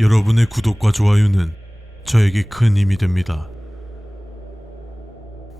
여러분의 구독과 좋아요는 저에게 큰 힘이 됩니다.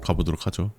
가보도록 하죠.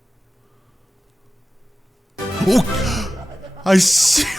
오, 아이씨.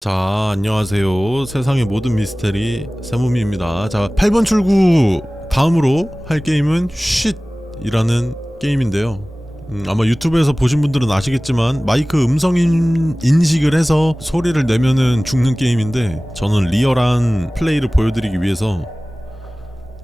자, 안녕하세요. 세상의 모든 미스테리 세무미입니다. 자, 8번 출구 다음으로 할 게임은 쉿이라는 게임인데요. 음, 아마 유튜브에서 보신 분들은 아시겠지만 마이크 음성 인, 인식을 해서 소리를 내면은 죽는 게임인데 저는 리얼한 플레이를 보여드리기 위해서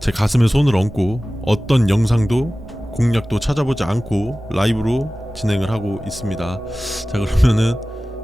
제 가슴에 손을 얹고 어떤 영상도 공략도 찾아보지 않고 라이브로 진행을 하고 있습니다. 자 그러면은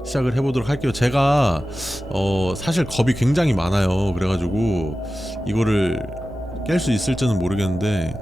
시작을 해보도록 할게요. 제가 어 사실 겁이 굉장히 많아요. 그래가지고 이거를 깰 수 있을지는 모르겠는데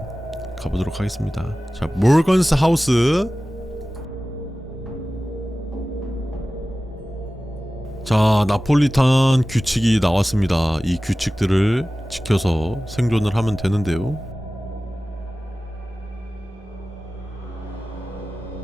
가보도록 하겠습니다. 자 몰건스 하우스 자 나폴리탄 규칙이 나왔습니다. 이 규칙들을 지켜서 생존을 하면 되는데요.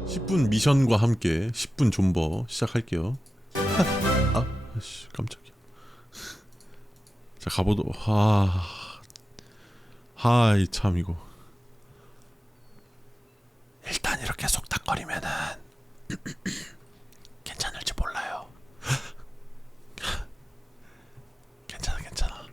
10분 미션과 함께 10분 존버 시작할게요. 아, 씨, 깜짝이야. 자, 가보도 하, 하이 참 이거. 일단 이렇게 속닥거리면은 괜찮을지 몰라요. 괜찮아, 괜찮아.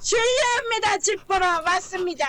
실례합니다. 집 보러 왔습니다.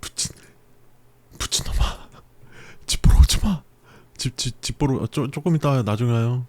붙인 붙인놈아 집 보러 오지 마. 집, 집, 집 보러 쪼, 조금 이따 나중에 와요.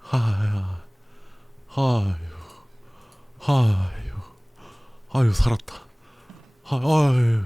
하야, 하유, 하유, 아유 살았다. 하, 아유,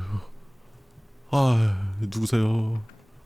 아유 누구세요?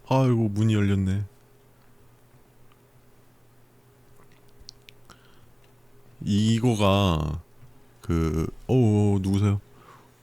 아이고 문이 열렸네. 이거가 그, 어 누구세요?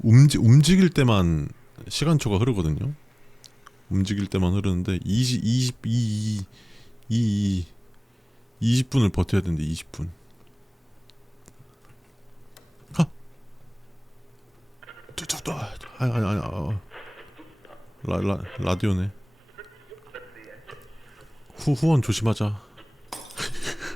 움직 움직일 때만 시간초가 흐르거든요. 움직일 때만 흐르는데 20 22 2 20분을 버텨야 되는데 20분. 하. 뚜뚜뚜. 아니 아니 아니. 아. 라 라 라디오네. 후 후원 조심하자.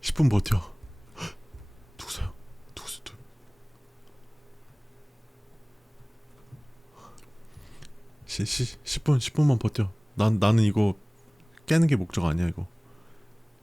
10분 버텨. 누구세요? 누구세요? 누... 시, 시, 10분 10분만 버텨. 난 나는 이거 깨는 게 목적 아니야 이거.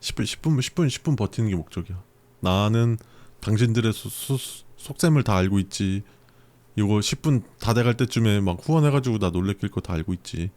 10분 10분 10분 10분 버티는 게 목적이야. 나는 당신들의 소, 소, 속셈을 다 알고 있지. 이거 10분 다 돼갈 때쯤에 막 후원해가지고 나 놀래킬 거 다 알고 있지.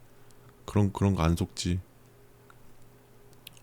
그런 그런 거 안 속지.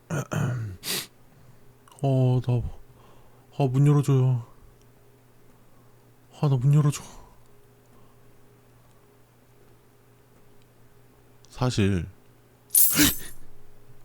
어, 나, 아, 문 열어줘요. 아, 나 문 열어줘. 사실,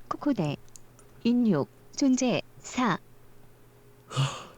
코코대 인육 존재 4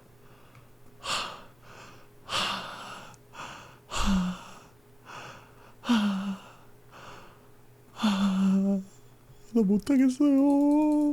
못하겠어요.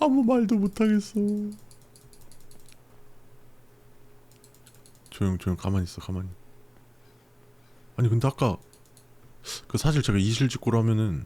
아무 말도 못하겠어. 조용, 조용, 가만히 있어, 가만히. 아니, 근데 아까, 그 사실 제가 이실직고로 하면은,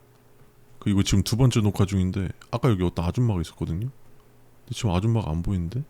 그 이거 지금 두 번째 녹화 중인데, 아까 여기 어떤 아줌마가 있었거든요? 근데 지금 아줌마가 안 보이는데?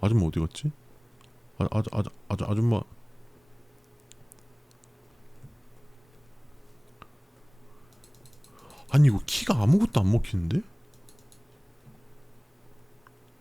아줌마 어디 갔지? 아, 아, 아, 아, 아줌마. 아니 이거 키가 아무것도 안 먹히는데?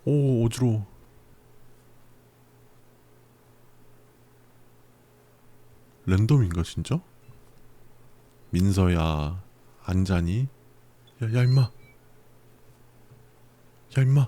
오 어지러워 랜덤인가 진짜? 민서야 안 자니? 야, 야 임마 야 임마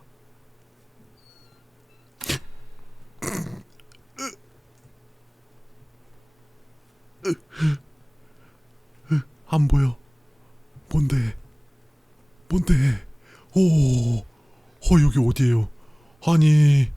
안 보여 뭔데? 뭔데? 오, 어 여기 어디에요? 아니,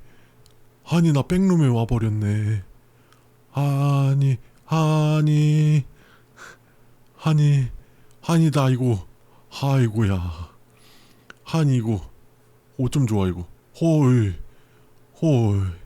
아니 나 백룸에 와버렸네. 아니, 아니, 아니, 아니 나 이거, 아이고야, 아니 이거, 옷좀 좋아 이거. 헐, 헐,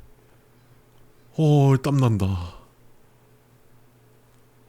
헐 땀난다.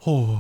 헐,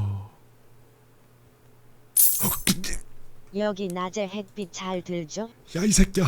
여기 낮에 햇빛 잘 들죠? 야 이 새끼야.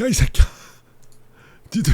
야 이 새끼야. 니들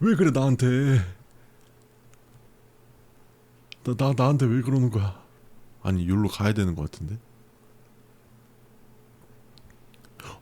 왜 그래 나한테? 나, 나 나한테 왜 그러는 거야? 아니 여기로 가야 되는 것 같은데?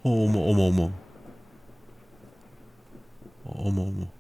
어 어머 어머 어머. 어, 어머 어머.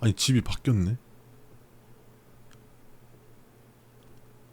아니 집이 바뀌었네?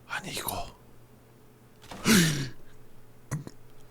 아니 이거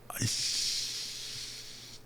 아이씨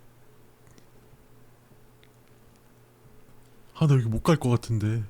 아 나 여기 못 갈 것 같은데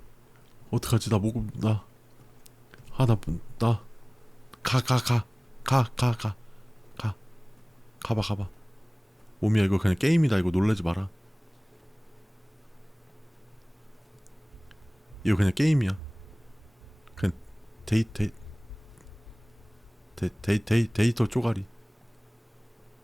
어떡하지 나 목, 나, 아, 나, 나, 가, 가, 가, 가, 가, 가, 가, 가봐, 가봐. 몸이야, 이거 그냥 게임이다, 이거 놀라지 마라. 이거 그냥 게임이야. 그냥 데이, 데이, 데, 데이, 데이, 데이터 쪼가리.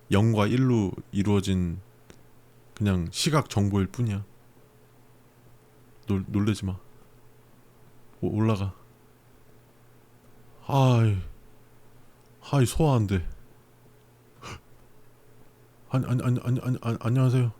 0과 1로 이루어진 그냥 시각 정보일 뿐이야. 놀, 놀래지 마. 오, 올라가. 아이, 아이 소화 안 돼. 아니 아니 아니 안녕하세요.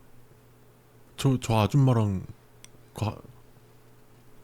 저 저 아줌마랑 가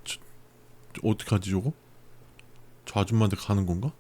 저, 저 어떻게 하지 저거? 저 아줌마한테 가는 건가?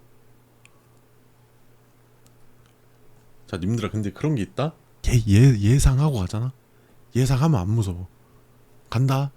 자, 님들아 근데 그런 게 있다. 예, 예 예상하고 가잖아. 예상하면 안 무서워. 간다.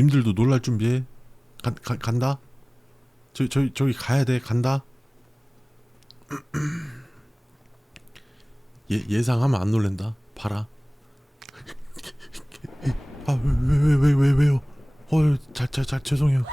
님들도 놀랄 준비해. 간, 가, 간다. 저기 저기 저기 가야 돼. 간다. 예 예상하면 안 놀랜다. 봐라. 아 왜 왜 왜 왜 왜, 요 어 잘 잘 잘 죄송해요.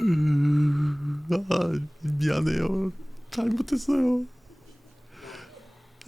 음, 아 미안해요. 잘못했어요.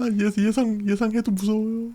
아 예, 예상 예상해도 무서워요.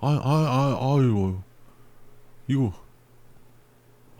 아, 아, 아, 아유, 이거,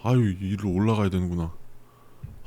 아유, 이리로 올라가야 되는구나.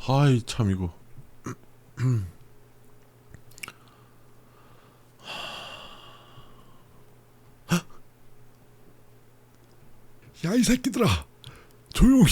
아이, 참, 이거. 야, 이 새끼들아! 조용히!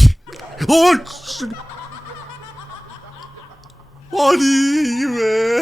어! 씨. 아니, 이게 왜.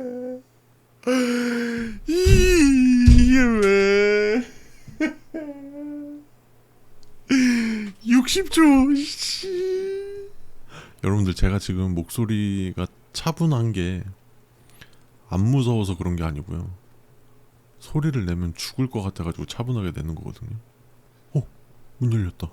이게 왜? 60초 씨. 여러분들 제가 지금 목소리가 차분한 게 안 무서워서 그런 게 아니고요. 소리를 내면 죽을 것 같아가지고 차분하게 내는 거거든요. 어? 문 열렸다.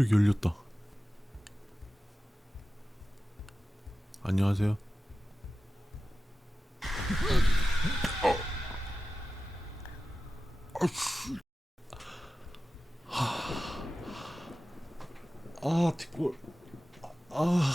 여기 열렸다. 안녕하세요 아 뒷골. 아,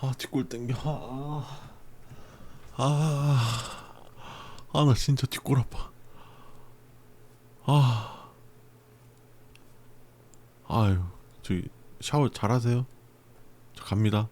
아 뒷골 땡겨. 아, 아, 아, 나 진짜 뒷골 아파. 아, 아유 저기 샤워 잘하세요? 저 갑니다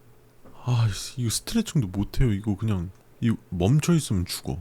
아 이거 스트레칭도 못해요 이거 그냥 이 멈춰 있으면 죽어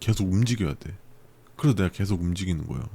계속 움직여야 돼 그래서 내가 계속 움직이는 거야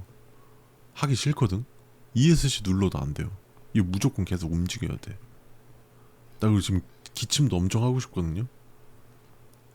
하기 싫거든 ESC 눌러도 안 돼요. 이거 무조건 계속 움직여야 돼. 나 그리고 지금 기침도 엄청 하고 싶거든요.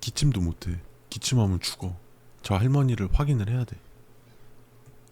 기침도 못 해. 기침하면 죽어. 저 할머니를 확인을 해야 돼.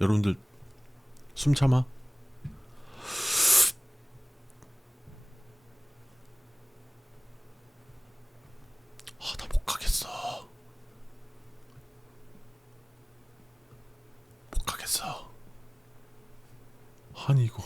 여러분들 숨 참아. 아, 나 못 가겠어. 못 가겠어. 아니 이거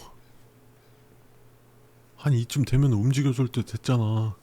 아니 이쯤 되면 움직여줄 때 됐잖아.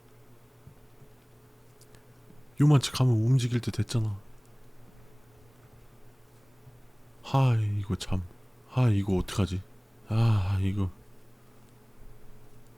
요만치 가면 움직일 때 됐잖아. 하 이거 참아 이거 어떡하지? 아 이거.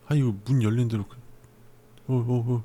아 이거 문 열린 대로 그- 어어 어.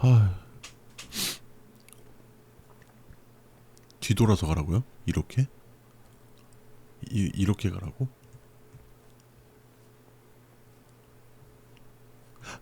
아 뒤돌아서 가라고요? 이렇게? 이, 이렇게 가라고?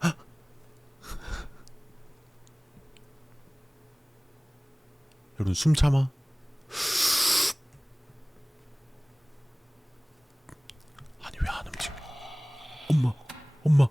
아! 여러분 숨 참아. 아니 왜 안 움직여? 엄마, 엄마.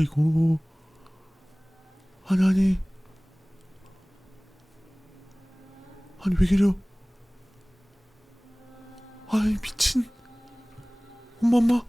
뭐야 이거 아니 아니. 아니 왜 이래요? 아이 미친. 엄마 엄마.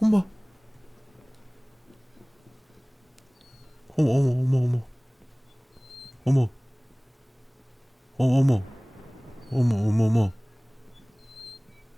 엄마. 어머 어머 어머 어머. 어머. 어, 어머. 어머 어머 어머.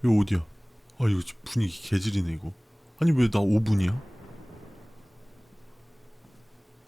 이거 어디야? 아 이거 분위기 개질이네 이거. 아니 왜 나 5분이야?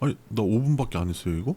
아니 나 5분밖에 안 했어요 이거?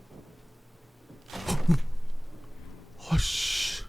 아씨.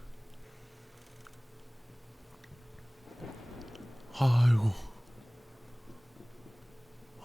아이고.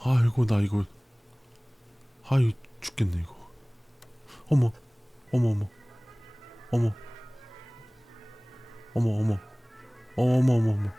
아이고 나 이거. 아유 죽겠네 이거. 어머 어머 어머. 어머. 어머 어머. 어머 어머 어머.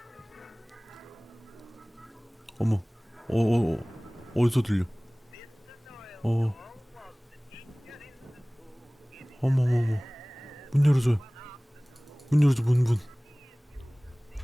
어머. 어 어 어, 어디서 들려 어. 어머 어머 어머. 문 열어줘요. 문 열어줘 문 문.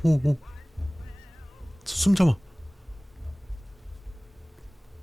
오오 숨 참아.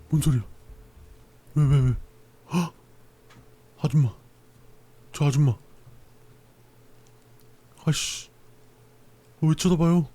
뭔 소리야? 왜 왜 왜? 헉! 아줌마. 저 아줌마. 아씨. 왜 쳐다봐요?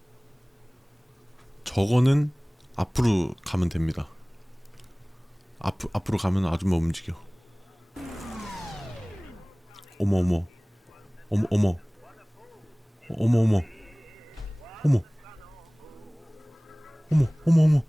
저거는 앞으로 가면 됩니다 앞, 앞으로 가면 아줌마 움직여. 어머 어머. 어머 어머. 어머 어머. 어머. 어머 어머 어머.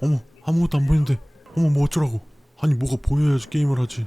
어머 아무것도 안 보이는데. 어머 뭐 어쩌라고. 아니 뭐가 보여야지 게임을 하지.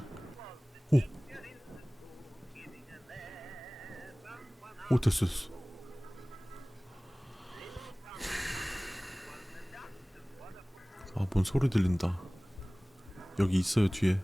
오. 오 됐어 됐어 아, 뭔 소리 들린다. 여기 있어요, 뒤에.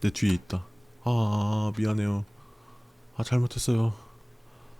내 뒤에 있다. 아, 아, 아, 미안해요. 아, 잘못했어요.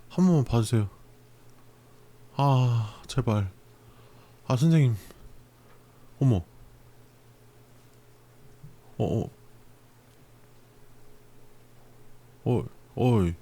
한 번만 봐주세요. 아, 제발. 아, 선생님. 어머. 어, 어. 어이, 어이.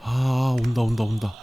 아, 온다, 온다, 온다.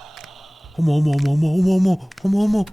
어머, 어머, 어머, 어머, 어머, 어머, 어머, 어머.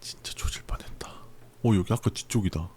진짜 조질 뻔했다. 어 여기 아까 뒤쪽이다.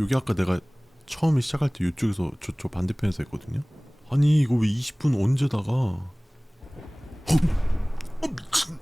여기 아까 내가 처음에 시작할 때 이쪽에서 저쪽 반대편에서 했거든요. 아니 이거 왜 20분 언제다가? 어, 어, 미친.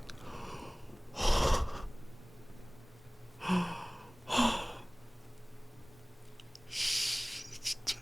진짜.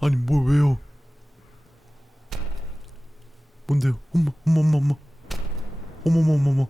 아니 뭐 왜요? 뭔데요? 엄마, 엄마, 엄마, 엄마. 어머, 어머, 어머, 어머.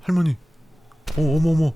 할머니. 어, 어머, 어머.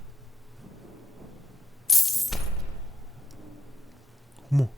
어머.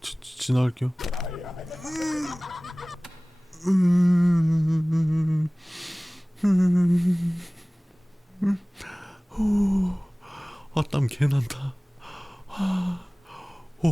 지, 지, 지나갈게요. 음, 음, 음, 후. 아, 땀 개난다. 아, 오.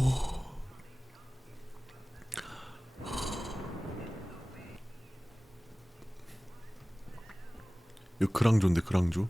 이거 그랑조인데 그랑조?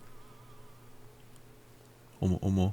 어머 어머.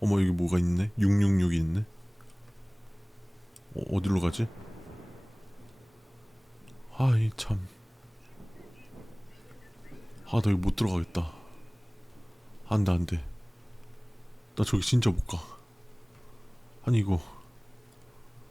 어머 여기 뭐가 있네? 666이 있네? 어, 어디로 가지? 아이 참 아 나 여기 못 들어가겠다. 안돼 안돼 나 저기 진짜 못 가 아니 이거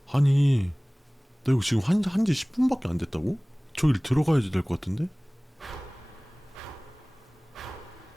아니 나 이거 지금 한, 한지 10분밖에 안 됐다고? 저기를 들어가야지 될 것 같은데?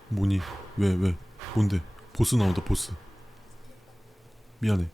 뭐니? 왜 왜? 뭔데? 보스 나온다 보스. 미안해.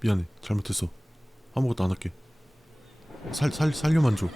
미안해. 잘못했어. 아무것도 안 할게. 살 살 살려만 줘.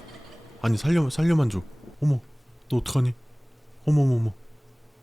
아니 살려 살려만 줘. 어머, 너 어떡하니? 어머 어머 어머.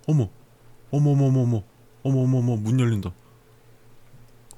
어머. 어머 어머 어머 어머. 어머 어머 어머 문 열린다.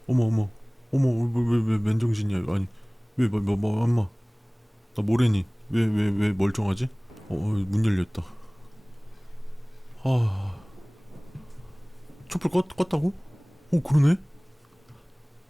어머 어머. 어머 왜왜왜 맨정신이야? 아니 왜뭐뭐 뭐, 엄마. 나 뭐래니? 왜 왜 왜 멀쩡하지? 어, 어, 문 열렸다. 아 촛불 껐, 껐다고? 어 그러네?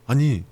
아니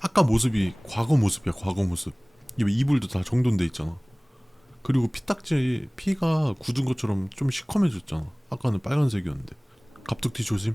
아까 모습이 과거 모습이야 과거 모습 이불도 다 정돈돼 있잖아 그리고 피딱지 피가 굳은 것처럼 좀 시커매졌잖아 아까는 빨간색이었는데 갑툭튀 조심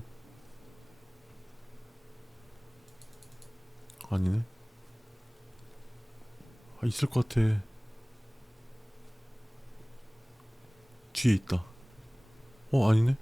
아니네 아 있을 것 같아 뒤에 있다 어 아니네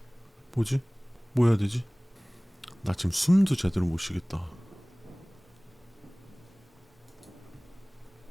뭐지 뭐 해야 되지 나 지금 숨도 제대로 못 쉬겠다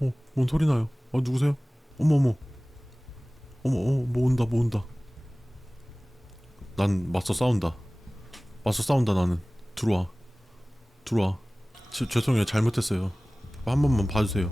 어, 뭔 소리 나요? 어, 누구세요? 어머, 어머. 어머, 어, 뭐 온다, 뭐 온다. 난 맞서 싸운다. 맞서 싸운다, 나는. 들어와. 들어와. 지, 죄송해요, 잘못했어요. 한 번만 봐주세요.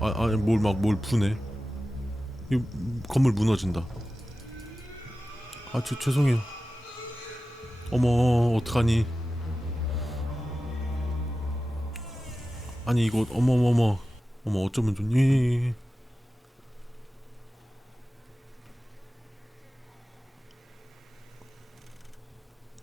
아, 아, 뭘 막, 뭘 부네. 이 건물 무너진다. 아, 저, 죄송해요. 어머, 어떡하니. 아니, 이거, 어머, 어머, 어머. 어머 어쩌면 좋니?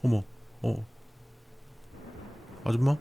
어머, 어, 아줌마,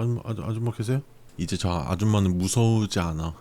아줌마, 아줌, 아줌마 계세요? 이제 저 아줌마는 무서우지 않아.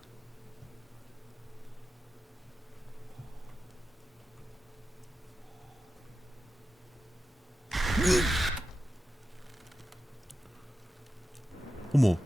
어머.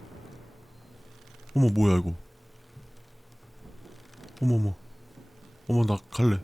어머 뭐야 이거 어머 어머 어머 나 갈래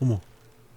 어머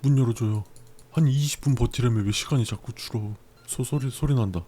문 열어줘요 한 20분 버티려면 왜 시간이 자꾸 줄어 소, 소리 소리 난다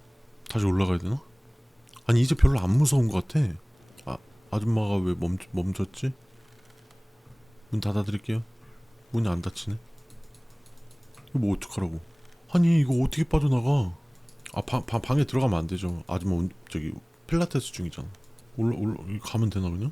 다시 올라가야 되나? 아니 이제 별로 안 무서운 것 같아 아 아줌마가 왜 멈, 멈췄지? 문 닫아드릴게요 문이 안 닫히네 이거 뭐 어떡하라고 아니 이거 어떻게 빠져나가 아 방, 방, 방에 들어가면 안 되죠 아줌마 운- 저기 필라테스 중이잖아. 올라 올라 가면 되나 그냥?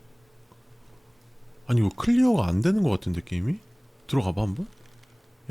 아니 이거 클리어가 안 되는 것 같은데 게임이? 들어가봐 한번.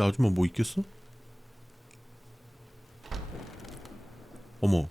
야 아줌마 뭐 있겠어? 어머.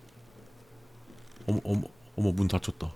어머 어머 어머 문 닫혔다.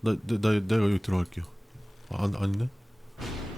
나, 내, 나 내가 여기 들어갈게요. 아 안- 아니네.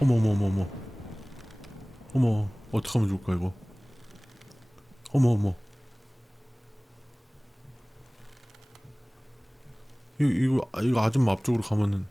어머 어머 어머 어머. 어머 어떡하면 좋을까 이거. 어머 어머. 이거 이거 아, 이거 아줌마 앞쪽으로 가면은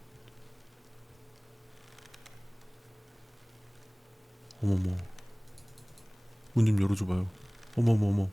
어머머 문 좀 열어줘봐요 어머머머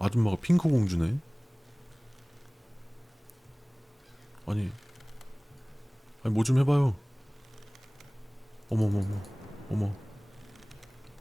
아줌마가 핑크 공주네. 아니 아니 뭐 좀 해봐요. 어머머머 어머.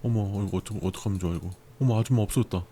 어머 어, 이거 어떡 어떡하면 좋아 이거. 어머 아줌마 없어졌다.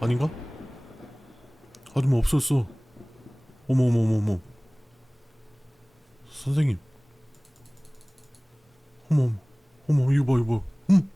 아닌가? 아줌마 없어졌어. 어머 어머 어머 어머. 선생님. 어머 어머. 어머 이거 봐 이거 봐. 음.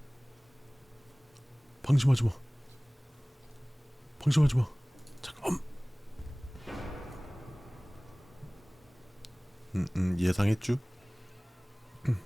방심하지 마 방심하지 마 잠깐 음, 음 예상했죠 음.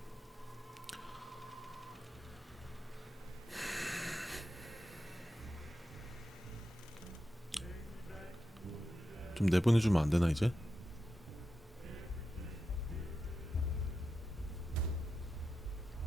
좀 내보내주면 안 되나 이제?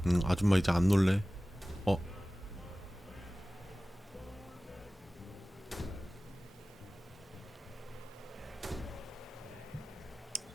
응 아줌마 이제 안 놀래.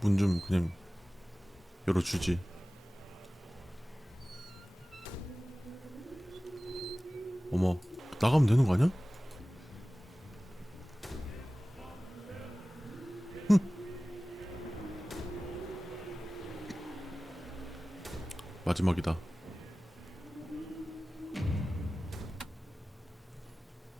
문 좀 그냥 열어주지. 어머 나가면 되는 거 아니야? 마지막이다.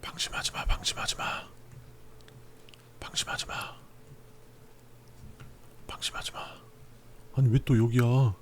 방심하지 마, 방심하지 마. 방심하지 마. 방심하지 마. 아니 왜 또 여기야? 나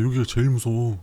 여기가 제일 무서워.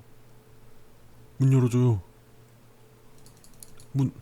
문 열어줘요. 문.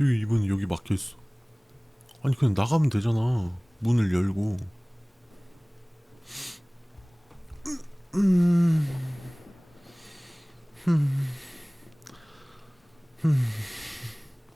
여기 이분 여기 막혀 있어. 아니 그냥 나가면 되잖아. 문을 열고.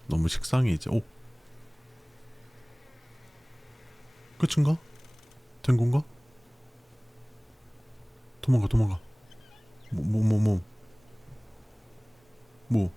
너무 식상해 이제. 오. 끝인가? 된 건가? 도망가 도망가. 뭐 뭐 뭐 뭐. 뭐,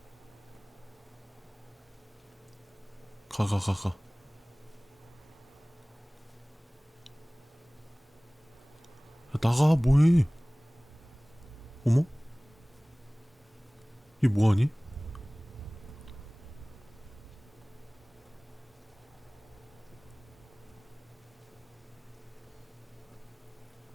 가가 가 가. 야, 나가 뭐해? 어머? 이 뭐하니?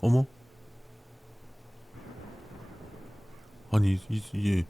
어머? 아니 이, 이게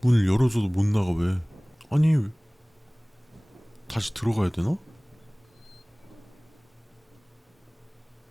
문을 열어줘도 못 나가 왜? 아니 다시 들어가야 되나?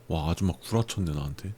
와 아줌마 구라쳤네 나한테.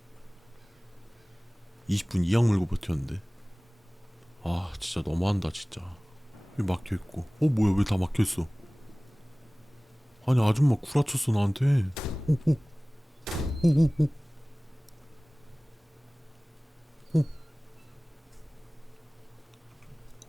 20분 이악 물고 버텼는데. 아 진짜 너무한다 진짜. 왜 막혀있고. 어 뭐야 왜 다 막혀있어? 아니 아줌마 구라쳤어 나한테. 오오. 오오오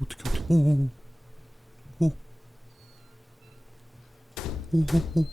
어떻게 어떻게 오오오 오오오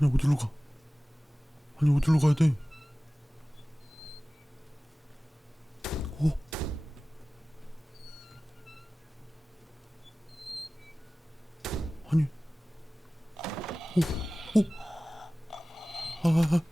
아니 어디로 가 아니 어디로 가야 돼 어? 아니 오, 오. 아, 아, 아.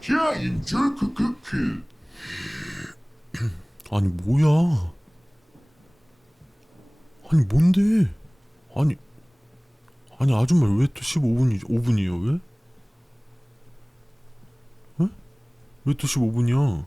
기아인 줄크크크 아니 뭐야? 아니 뭔데? 아니 아니 아줌마 왜 또 15분이 5분이에요 왜? 왜? 왜또 15분이야?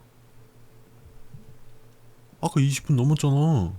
아까 20분 넘었잖아.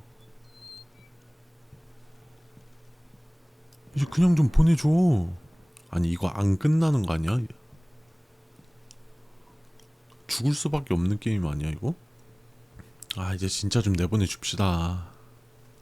이제 그냥 좀 보내줘. 아니 이거 안 끝나는 거 아니야? 죽을 수밖에 없는 게임 아니야 이거? 아 이제 진짜 좀 내보내 줍시다.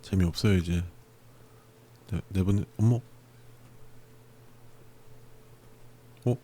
재미없어요 이제. 내, 내보내 어머. 어?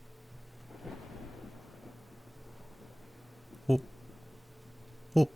어? 어?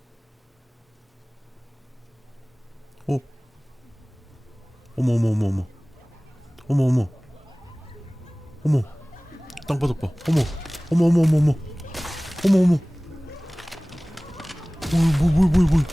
어? 어머 어머 어머 어머. 어머 어머. 어머. 땅바닥 봐 어머. 어머 어머 어머 어머. 어머 어머 뭐야 뭐야 뭐야 뭐야 뭐야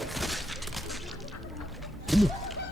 어머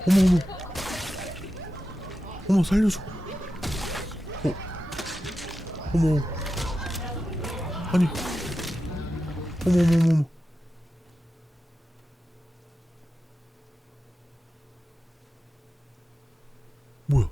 어머 어머. 어머 살려줘. 어. 어머. 아니. 어머 어머 어머. 뭐야?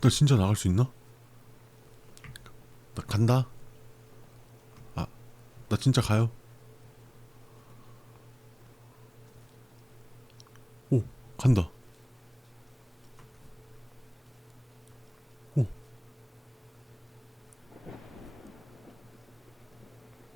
나 진짜 나갈 수 있나? 나 간다. 아 나 진짜 가요 오, 간다. 오.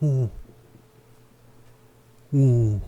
오. 오.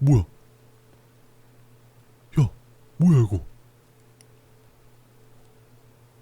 뭐야? 야, 뭐야 이거?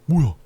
뭐야? 어?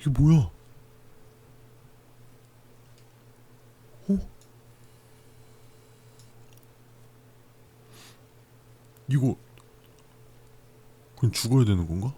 이게 뭐야? 이거 그냥 죽어야 되는 건가?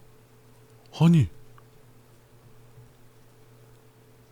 아니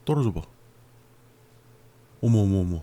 떨어져 봐. 어머 어머 어머.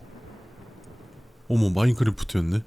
어머 마인크래프트였네.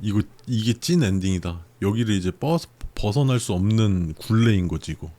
이거 이게 찐 엔딩이다. 여기를 이제 버스 벗어날 수 없는 굴레인 거지 이거.